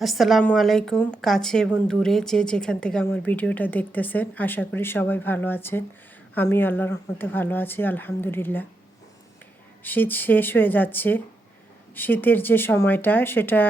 আসসালামু আলাইকুম, কাছে এবং দূরে যে যেখান থেকে আমার ভিডিওটা দেখতেছেন, আশা করি সবাই ভালো আছেন। আমি আল্লাহর রহমতে ভালো আছি, আলহামদুলিল্লাহ। শীত শেষ হয়ে যাচ্ছে। শীতের যে সময়টা, সেটা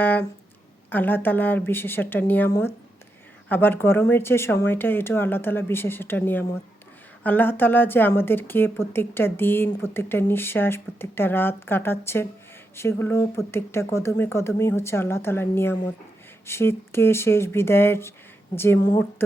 আল্লাহ তালার বিশেষ একটা নিয়ামত। আবার গরমের যে সময়টা, এটাও আল্লাহ তালা বিশেষ একটা নিয়ামত। আল্লাহ তালা যে আমাদেরকে প্রত্যেকটা দিন, প্রত্যেকটা নিঃশ্বাস, প্রত্যেকটা রাত কাটাচ্ছেন, সেগুলো প্রত্যেকটা কদমে কদমেই হচ্ছে আল্লাহ তালার নিয়ামত। শীতকে শেষ বিদায়ের যে মুহূর্ত,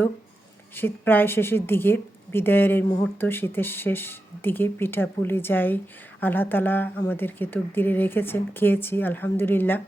শীত প্রায় শেষের দিকে, বিদায়ের এই মুহূর্ত, শীতের শেষ দিকে পিঠা পুলি যাই, আল্লাহ তালা আমাদেরকে তকদিরে রেখেছেন, খেয়েছি, আলহামদুলিল্লাহ।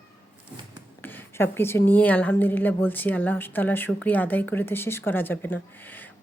সব কিছু নিয়ে আলহামদুলিল্লাহ বলছি, আল্লাহ তালা শুক্রিয়া আদায় করে তো শেষ করা যাবে না।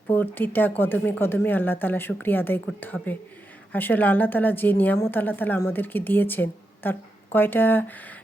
প্রতিটা কদমে কদমে আল্লাহ তালা শুক্রিয়া আদায় করতে হবে। আসলে আল্লাহ তালা যে নিয়ামত আল্লাহ তালা আমাদেরকে দিয়েছেন, তার কয়টা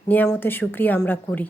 নিয়ামতের শুক্রিয়া আমরা করি?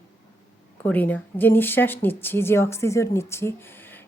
করি না। যে নিঃশ্বাস নিচ্ছি, যে অক্সিজেন নিচ্ছি,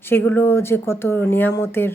সেগুলো যে কত নিয়ামতের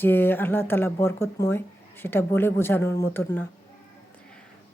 যে আল্লাহ তালা বরকতময়, সেটা বলে বোঝানোর মতন না।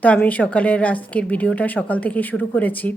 তো আমি সকালের আজকের ভিডিওটা সকাল থেকেই শুরু করেছি।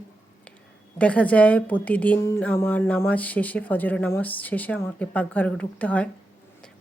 দেখা যায় প্রতিদিন আমার নামাজ শেষে, ফজরের নামাজ শেষে আমাকে পাকঘরে ঢুকতে হয়।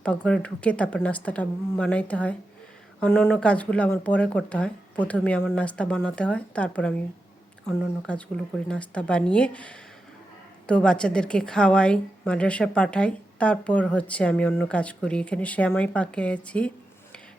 পাকঘরে ঢুকে তারপর নাস্তাটা বানাইতে হয়। অন্য অন্য কাজগুলো আমার পরে করতে হয়। প্রথমে আমার নাস্তা বানাতে হয়, তারপর আমি অন্য অন্য কাজগুলো করি নাস্তা বানিয়ে তো বাচ্চাদেরকে খাওয়াই মাদ্রাসায় পাঠাই। তারপর হচ্ছে আমি অন্য কাজ করি। এখানে শ্যামাই পাকিয়েছি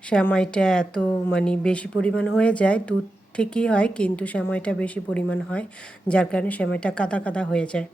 শ্যামাইটা এত মানে বেশি পরিমাণ হয়ে যায়, দুধ ঠিকই হয় কিন্তু শ্যামাইটা বেশি পরিমাণ হয়, যার কারণে শ্যামাইটা কাদা কাদা হয়ে যায়।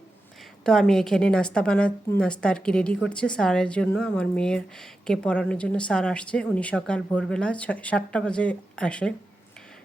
তো আমি এখানে নাস্তা বানা, নাস্তা আর কি রেডি করছি স্যারের জন্য। আমার মেয়েরকে পড়ানোর জন্য স্যার আসছে। উনি সকাল ভোরবেলা ছ সাতটা বাজে আসে।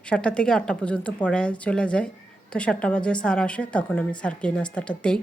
সাতটা থেকে আটটা পর্যন্ত পড়ায় চলে যায়। তো সাতটা বাজে স্যার আসে, তখন আমি স্যারকে এই নাস্তাটা দেই।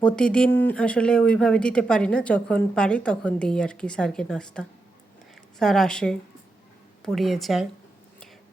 প্রতিদিন আসলে ওইভাবে দিতে পারি না, যখন পারি তখন দিই আর কি স্যারকে নাস্তা। স্যার আসে, পড়িয়ে যায়।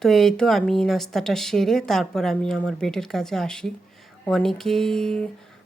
তো এই তো আমি নাস্তাটা সেরে তারপর আমি আমার বেডের কাছে আসি। অনেকেই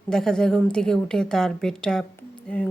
দেখা যায় ঘুম থেকে উঠে তার বেডটা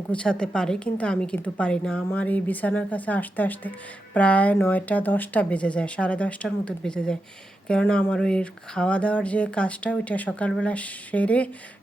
গুছাতে পারে, কিন্তু আমি কিন্তু পারি না। আমার এই বিছানার কাছে আসতে আসতে প্রায় নয়টা, দশটা বেজে যায়, সাড়ে দশটার মতন বেজে যায়। কেননা আমার ওই খাওয়া দাওয়ার যে কাজটা, ওইটা সকালবেলা সেরে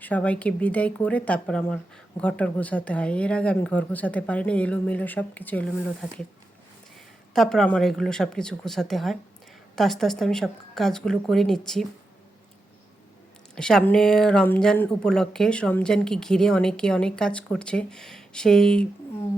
সবাইকে বিদায় করে তারপর আমার ঘরটর গোছাতে হয়। এর আগে আমি ঘর গোছাতে পারি না এলোমেলো সব কিছু এলোমেলো থাকে। তারপর আমার এগুলো সব কিছু গোছাতে হয়। তো আস্তে আস্তে আমি সব কাজগুলো করে নিচ্ছি। সামনে রমজান উপলক্ষে রমজানকে ঘিরে অনেকে অনেক কাজ করছে, সেই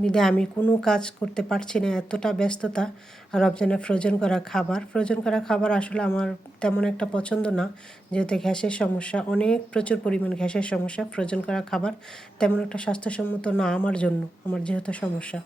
বিধে আমি কোনো কাজ করতে পারছি না, এতটা ব্যস্ততা। আর রমজানে ফ্রোজেন করা খাবার, ফ্রোজেন করা খাবার আসলে আমার তেমন একটা পছন্দ না। যেহেতু গ্যাসের সমস্যা, অনেক প্রচুর পরিমাণ গ্যাসের সমস্যা, ফ্রোজেন করা খাবার তেমন একটা স্বাস্থ্যসম্মত না আমার জন্য, আমার যেহেতু সমস্যা।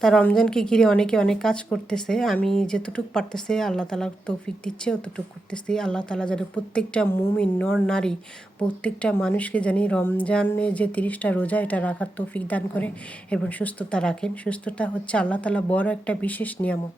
তা রমজানকে ঘিরে অনেকে অনেক কাজ করতেছে। আমি যতটুকু পারতেছে, আল্লাহ তালা তৌফিক দিচ্ছে, অতটুকু করতেছি। আল্লাহ তালা যেন প্রত্যেকটা মুমিন, নর, নারী, প্রত্যেকটা মানুষকে জানি রমজানে যে তিরিশটা রোজা, এটা রাখার তৌফিক দান করে এবং সুস্থতা রাখেন। সুস্থতা হচ্ছে আল্লাহ তালা বড় একটা বিশেষ নিয়ামত।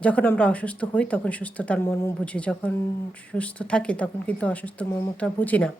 যখন আমরা অসুস্থ হই, তখন সুস্থতার মর্ম বুঝি। যখন সুস্থ থাকি, তখন কিন্তু অসুস্থ মর্মটা বুঝি না।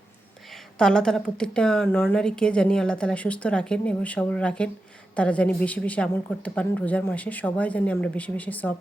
তো আল্লাহ তালা প্রত্যেকটা নরনারীকে জানি আল্লাহ তালা সুস্থ রাখেন এবং সবল রাখেন। তারা জানি বেশি বেশি আমল করতে পারেন রোজার মাসে। সবাই জানি আমরা বেশি বেশি সব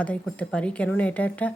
আদায় করতে পারি। কেননা এটা একটা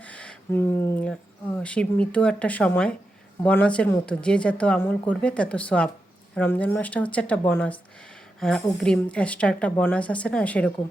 সীমিত একটা সময় বনাসের মতো। যে যত আমল করবে তত সব রমজান মাসটা হচ্ছে একটা বনাস। অগ্রিম এক্সট্রা একটা বনাস আছে না সেরকম।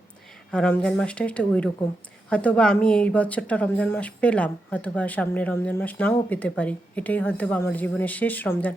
আর রমজান মাসটা একটা ওই রকম হয়তোবা আমি এই বছরটা রমজান মাস পেলাম, হয়তোবা সামনে রমজান মাস নাও পেতে পারি। এটাই হয়তোবা আমার জীবনের শেষ রমজান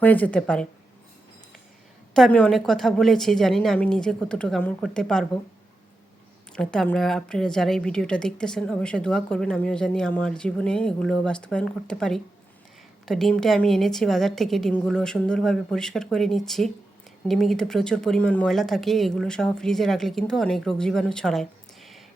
হয়ে যেতে পারে। তো আমি অনেক কথা বলেছি, জানি না আমি নিজে কতটুকু আমল করতে পারব। তো আমরা আপনারা যারা এই ভিডিওটা দেখতেছেন অবশ্যই দোয়া করবেন, আমিও জানি আমার জীবনে এগুলো বাস্তবায়ন করতে পারি। তো ডিমটা আমি এনেছি, বাজার থেকে ডিমগুলো সুন্দরভাবে পরিষ্কার করে নিচ্ছি। ডিমে কিন্তু প্রচুর পরিমাণ ময়লা থাকে, এগুলো সহ ফ্রিজে রাখলে কিন্তু অনেক রোগ জীবাণু ছড়ায়।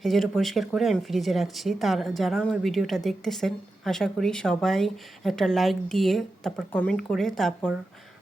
এই জন্য পরিষ্কার করে আমি ফ্রিজে রাখছি। তার, যারা আমার ভিডিওটা দেখতেছেন, আশা করি সবাই একটা লাইক দিয়ে, তারপর কমেন্ট করে, তারপর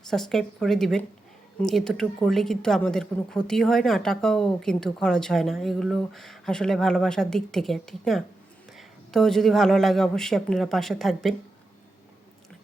সাবস্ক্রাইব করে দিবেন। এতটুকু করলে কিন্তু আমাদের কোনো ক্ষতি হয় না, টাকাও কিন্তু খরচ হয় না। এগুলো আসলে ভালোবাসার দিক থেকে, ঠিক না? তো যদি ভালো লাগে অবশ্যই আপনারা পাশে থাকবেন।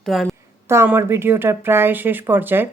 তো আমি, তো আমার ভিডিওটা প্রায় শেষ পর্যায়ে।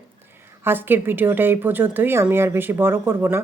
আজকের ভিডিওটা এই পর্যন্তই, আমি আর বেশি বড় করব না।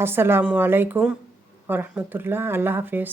আসসালামু আলাইকুম রহমতুল্লাহ, আল্লাহ হাফেজ।